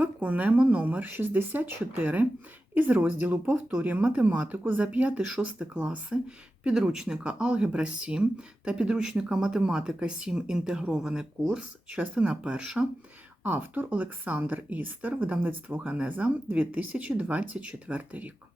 Виконуємо номер 64 із розділу Повторюємо математику за 5-6 класи підручника Алгебра 7 та підручника Математика 7 інтегрований курс, частина 1, автор Олександр Істер, видавництво Генеза 2024 рік.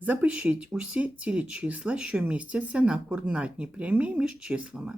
Запишіть усі цілі числа, що містяться на координатній прямій між числами.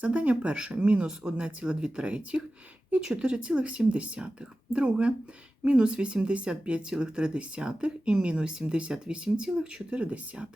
Задання перше мінус 1,2 третіх і 4,7. Друге мінус 85,3 і мінус 78,4.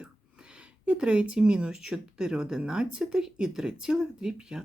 І третє мінус 4 одинадцятих і 3,2.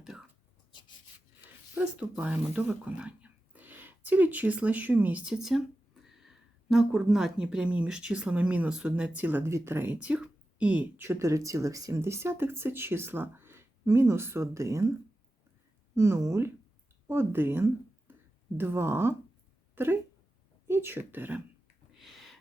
Приступаємо до виконання. Цілі числа, що містяться на координатній прямій між числами мінус 1,2 третіх і 4,7 це числа мінус 1, 0, 1, 2, 3 і 4.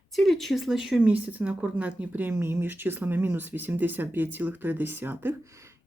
Цілі числа, що містяться на координатній прямій між числами мінус 85,3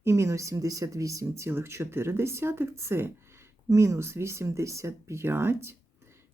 і мінус 78,4 це мінус 85,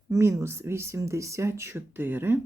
мінус 84,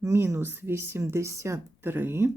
мінус 83,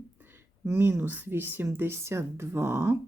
мінус 82,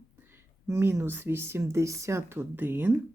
мінус 81,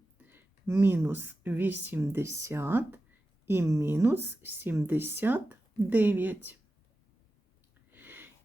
мінус 80 і мінус 79.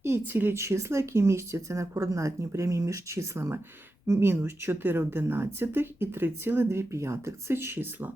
І цілі числа, які містяться на координатній прямій між числами мінус 4 одинадцятих і 3,2. Це числа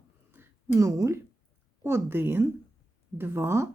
0, 1, 2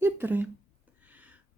і 3.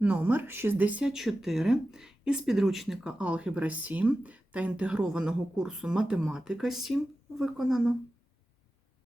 Номер 64 із підручника Алгебра 7 та інтегрованого курсу Математика 7 виконано.